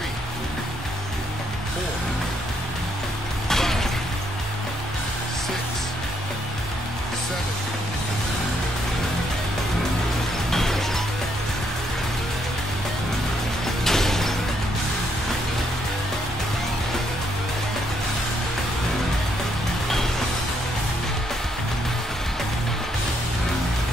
three, four,